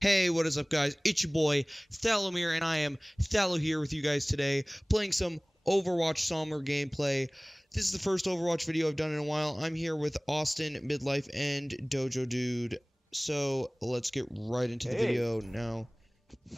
Hey, what is up, guys? It's your boy, Thalomir, and I am Thalo here with you guys today, playing some Overwatch Sombra gameplay. This is the first Overwatch video I've done in a while. I'm here with Austin, Midlife, and Dojo Dude. So, let's get right into the Hey. video now.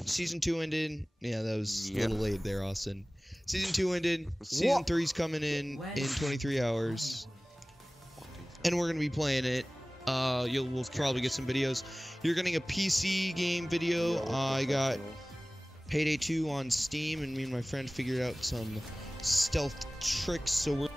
Season 2 ended. Yeah, that was a little late there, Austin. Season 2 ended. Season 3's coming in in 23 hours. and we're gonna be playing it. Uh, you'll we'll probably get some videos. You're getting a PC game video. Uh, I got Payday 2 on Steam, and me and my friend figured out some stealth tricks. So we'll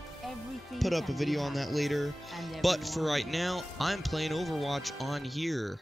put up a video on that later. But for right now, I'm playing Overwatch on here.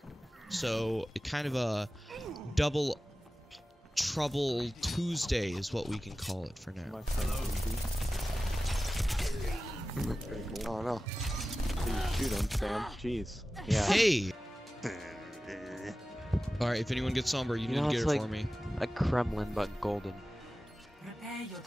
So kind of a double trouble Tuesday is what we can call it for now. My friend Oh no. Please shoot him, Sam. Jeez. Yeah. Hey. All right, if anyone gets Sombra, you, You need know, to get it's it like- for me. A Kremlin, but golden.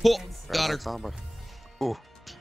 Oh, got her. Sombra.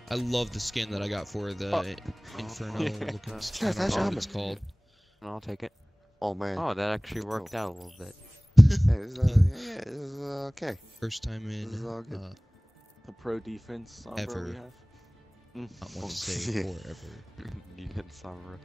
I love the skin that I got for the Oh. Inferno Yeah. looking. Yeah, I don't know what it's called. And I'll take it. Oh man. Oh, that actually worked out a little bit. Hey, this is, uh, yeah, yeah, this is uh, okay. First time in. This is all good. Uh, The pro defense Sombra Ever. We have. Mm. not want Oh, to say forever. you can summer.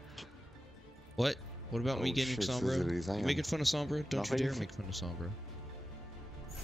What? What about me Oh, getting shit, Sombra? Suzuki's You Zion. making fun of Sombra? Don't you dare make fun of Sombra.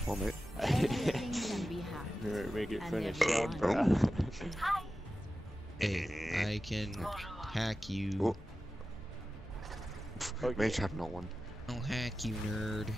Oh mate. Alright, make it And finish, everyone. Sombra. Hey, I can hack you. Oh. Okay. Mage have no one. I'll hack you, nerd.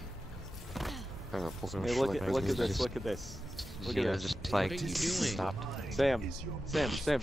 I'm gonna pull some Hey, shit look like at look at this. this. Look at this. Look at Yeah, this. just like are you you doing? stopped. Sam. Sam. Sam. Sam.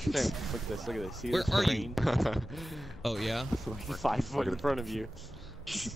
Look at this. Look at this. See Where this are you? Oh yeah. like five foot in front of you.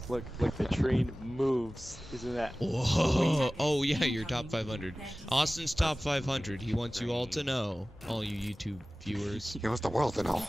Look, look, the train moves. Isn't that? Whoa. Oh yeah, you're top 500. Austin's top 500. He wants you all to know, all you YouTube viewers. He wants the world to know.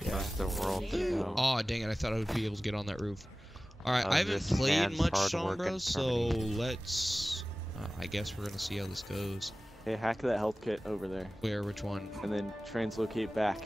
Yeah, the world to know. Oh dang it! I thought I would be able to get on that roof. All right, Uh, I haven't played much hard Sombra, so let's. Uh, I guess we're gonna see how this goes. Hey, hack that health kit over there, Where? Which one? and then translocate back,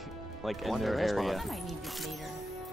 like in their area. I might need this later.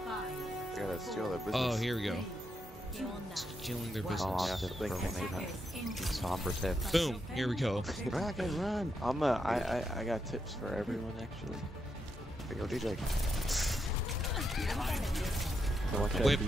I gotta steal their business. Oh, here we go. Stealing their business. opt Yeah, it they for can't when see they have Sombra tips. Boom. Here we go. Back and run. I'm a, I, I, I got tips for everyone actually. Hey, yo, DJ. So watch Whip.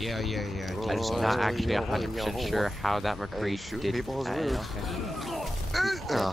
Diva. Yeah, yeah, yeah. I'm just- not actually yo, 100% sure how that McCree shoot did. people I- okay. Uh,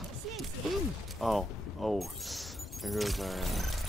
Oh, oh. There goes our. Uh,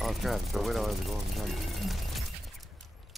oh crap, the widow has a golden gem.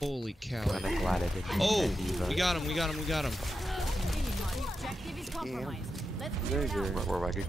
Holy cow. I'm glad I didn't. Oh, use D.Va. we got him. We got him. We got him. Objective is compromised. Let's there's your. We're, we're wacky.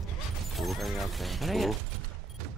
Right out there. How do you-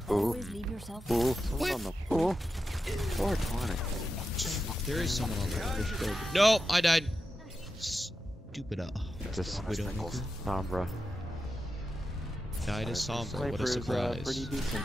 Ooh. Ooh. always leave yourself. Ooh. Someone's on the. Ooh. 420. There is someone on there. No, I died. Stupid. Uh, Just Widowmaker. Sombra. Died as Sombra. What a Sniper's, uh, pretty surprise. decent.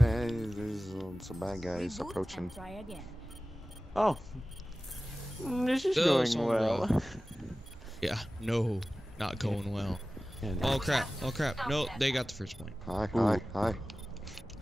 Man, there's um, some bad guys approaching. Try again. Oh. This is Go, going Sombra. well. Yeah. No. Not going well. Yeah, Oh crap. Oh crap. No, they got the first point. Hi, Ooh. hi, hi.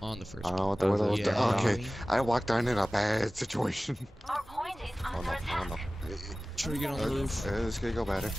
On the first I don't point. know what the Those widow are was doing. Yeah. Okay, I walked down in a bad situation. Our point is Oh under no, oh attack. no. Should we get on the roof? uh, This could go better.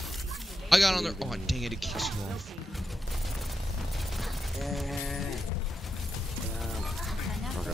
I got on there. Oh dang it! It kicks you off.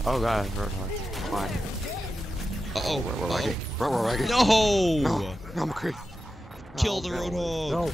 Oh god, Roadhog. Come on. Uh oh. We're, we're uh wacky. Bro, we're wacky. oh. No. No, no, McCree. Kill Oh, the no.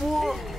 roadhog.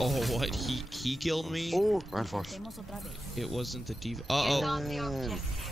Oh what? He he killed me. Oh, run for us. Hacemos otra vez. It wasn't the div. Uh oh. Not.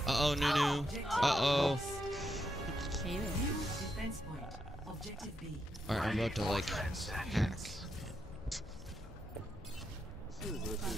Uh oh, Nunu. Uh oh. Alright, I'm about to like hack.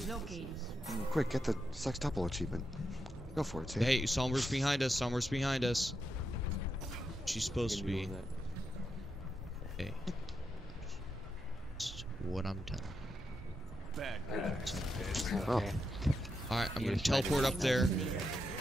Located. Quick, get the sextuple achievement. Go for it, T. Hey, Sombra's behind us. Sombra's behind us. She's supposed to be. Hey. Just what I'm telling. Oh. Alright, I'm gonna teleport up there.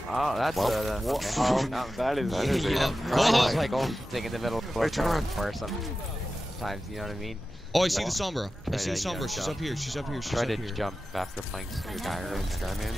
Oh, that's well, uh, the, okay. oh, that is, that is yeah. oh. It's like oh, old thing in the middle of Wait, or sometimes, you know what I mean? Oh, I see the Sombra. I see the Sombra. Jump. She's up here. She's up here. She's Try up to jump after playing your guy or Skyman.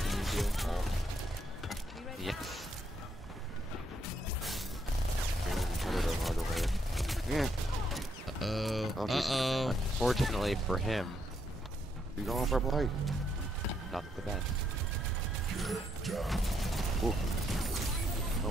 Yeah. Yeah. Uh oh. Uh oh. Unfortunately for him, you going for a play? not the best. Ooh.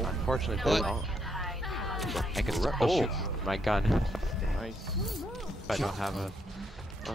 Unfortunately for What? him, I can still oh, oh. shoot my gun Nice. if I don't have a.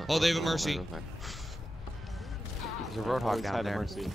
Oh, they have a mercy. Oh, never. There's a roadhog Always down had a there. mercy.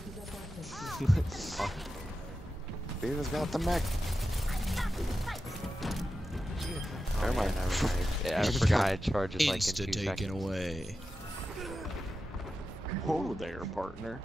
David's got the mech. Oh, Never yeah, mind. never mind. Yeah, I forgot it charges like in Insta two taken seconds. away. Whoa there, partner.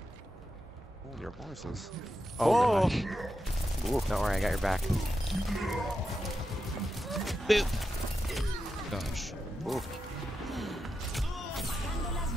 Oh, your voices. Oh, Oh. gosh. Ooh. Don't worry, I got your back. Boop. Gosh. Ooh.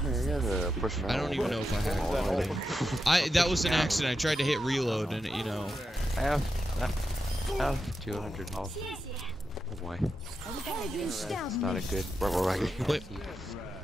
Man, you gotta push it I don't even know if I hacked Oh, that. I that was an accident. I tried to hit reload and it, you know. I have, I have 200 health. Oh boy, it's not a good. Right, right, right. Whip.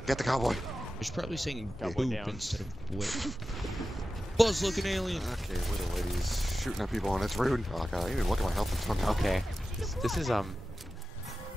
Get the cowboy. I should probably saying Cowboy boop down. instead of whip. Buzz looking alien. Okay, little ladies shooting at people and it's rude. Oh god, I didn't even look at my health until now. Okay, this, this is um.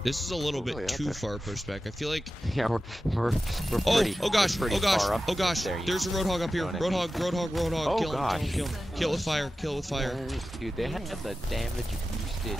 This is a little bit really? too Okay. far pushback. I feel like. Yeah, we're we're we're Oh, pretty. oh gosh, pretty oh gosh, far oh gosh. there, There's a roadhog up here. know what I mean. Roadhog, roadhog, roadhog. Oh, kill him, gosh. kill him, kill him. Kill with fire, kill with fire. Dude, they had the damage boosted.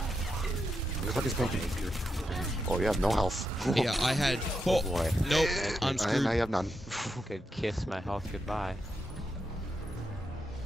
Look at his pinky. Oh, you have no health. Yeah, I had. Oh Oh, boy, nope, I'm And now screwed. you have none. could kiss my health goodbye.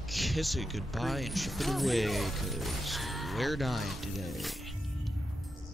Kiss it goodbye and ship it away, cause we're dying today.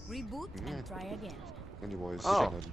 Reboot and try again. And oh. you boys. Oh. shouldn't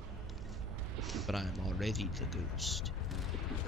But I'm already the ghost.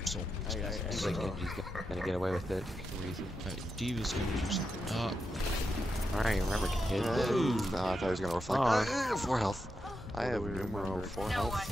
So, I, I, I, Seems like Genji's gonna get away with it for some reason. uh, D.Va's gonna do something. Uh, All right, remember, kids. have. Ooh. No, I thought he was gonna reflect. Oh. Uh, four health. I have numero remember. four health.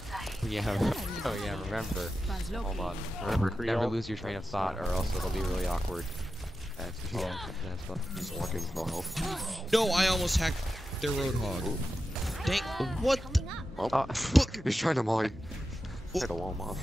Oh, yeah. Oh yeah, remember. Hold on. Remember, never lose your train of thought, or else it'll be really awkward. That's, that's what. He's walking, no health. no, I almost hacked their roadhog. Dang, what? The- Oh, Oh. he's trying to molly. Hit a wall moth.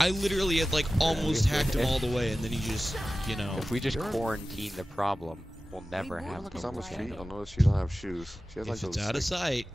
I literally had like almost hacked him all the way, and then he just, you know. If we just quarantine the problem, we'll never Reboot. have Look no at Summer's more feet. shadow. I'll notice she don't have shoes. She has like If it's those out of sight,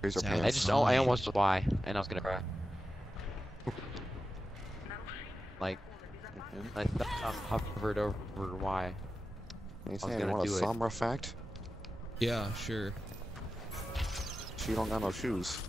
razor it's out pants. I just, oh, I Fine. almost why, and I was gonna cry. Like, I th- I hovered over why. You was saying you gonna want a do it. Sombra fact? yeah, sure. She don't got no shoes.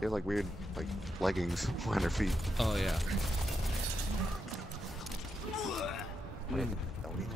She has like weird like leggings on her feet. Oh yeah.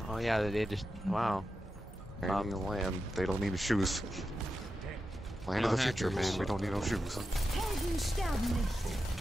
Oh yeah, they just, wow. Landing Um, the land, they don't need shoes. Land of the future, man. We don't need no shoes.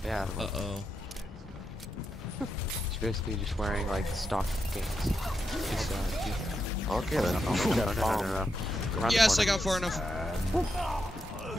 Yeah, Uh oh. she's basically just wearing like stockings. Just, uh, Okay then. no, no, no, no, no, no. Around the Yes, I got far enough.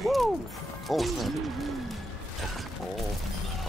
Oh snap. Oh.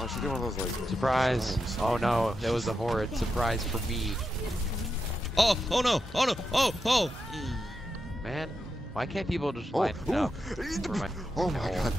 Oh, she's doing one of those like Surprise! signs. Oh no, that was a horrid surprise for me. Oh, oh no, oh no, oh, oh. Man, why can't people just Oh, line ooh. up my oh my hole? god.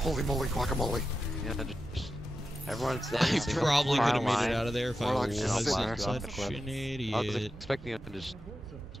Holy moly guacamole. You know, just, everyone's I standing in a probably could have file made it out of there if I wasn't sitting there. such Off the I was idiot. expecting them to just to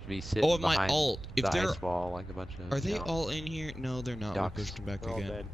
be sitting Oh, and my behind alt. If the they're ice wall like a bunch of. are they you know, all in here? No, they're not. We Ducks. pushed them back We're again.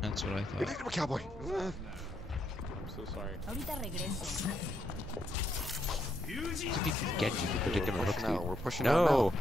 That's what I We thought. need him a cowboy. I'm so sorry. Ahorita regreso. Genji could predict him We're in pushing hooks out. We're pushing out No,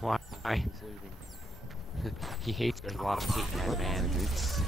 why? He hates. There's a lot of hate in that man,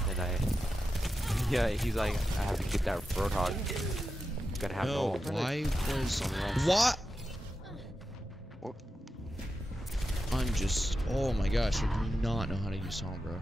and I. Yeah, he's like, I have to get that roadhog. Gonna have No, no. why was on the run. what? What? I'm just. Oh my gosh, I do not know how to use Sombra.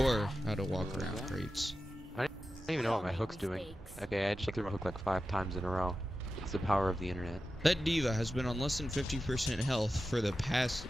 Or how to walk around crates. I don't even know what my hook's doing. Okay, I just threw my hook like five times in a row. It's the power of the internet. That D.Va has been on less than 50% health for the past,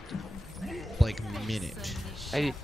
like, minute. I,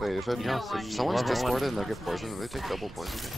Wait, if, it, You know, if someone's level discorded and they get poisoned, do they take double poison?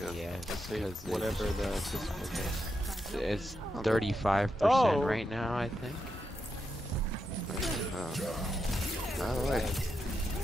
I guess. yeah, it's because whatever the okay. It's 35% Oh. right now, I think. Uh, out of.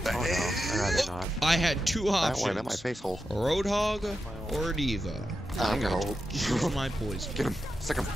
Oh no, I'd rather not. I had two That way, in my options. face hole. Roadhog or D.Va. I'm gonna hold. Choose my poison. Get him. Stick him.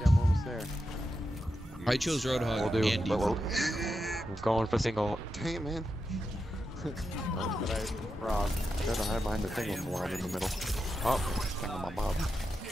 Yeah, I'm almost there. I chose Will Roadhog do. and But D.Va. well, I'm going for single. Dang it, man. Oh, but I wrong. Gotta hide behind the thing with one in the middle. Oh, Thing on my bob.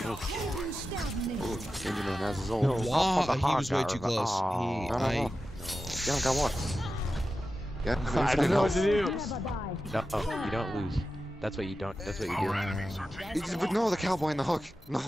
Ooh, Benjamin has his own. No. Oh, wow, the he was way too close. Aw. He, No, no, I, no. Yeah, got one. Yeah, I don't know what to do. no, oh, you don't lose. That's what you don't. That's what you do. But no, the cowboy and the hook. No.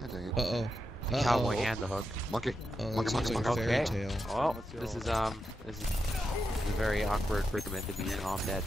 God dang it. Uh oh. Cowboy oh. and the hook. Monkey. Oh, Monkey, that sounds like monkey, a monkey. tale. Well, this is um, this is, this is a very awkward predicament to be in. Oh, I'm dead.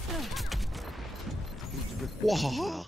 Wow.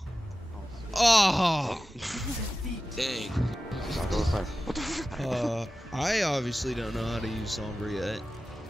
Oh. Dang. That was fine. What the Uh, I obviously don't know how to use Sombra yet.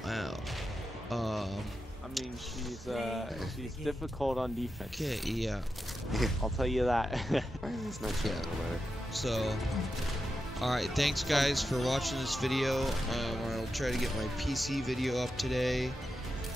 Wow. Um. I mean, she's uh, she's difficult on defense. Okay. Yeah. I'll tell you that. Why is this not shit over there? So. All right. Thanks, guys, for watching this video. Um, I'll try to get my PC video up today.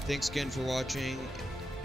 Thanks again for watching.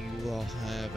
You all have.